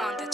on the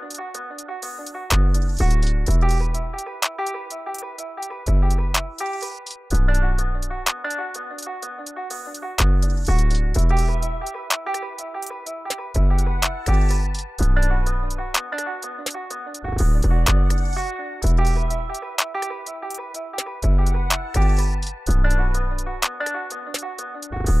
you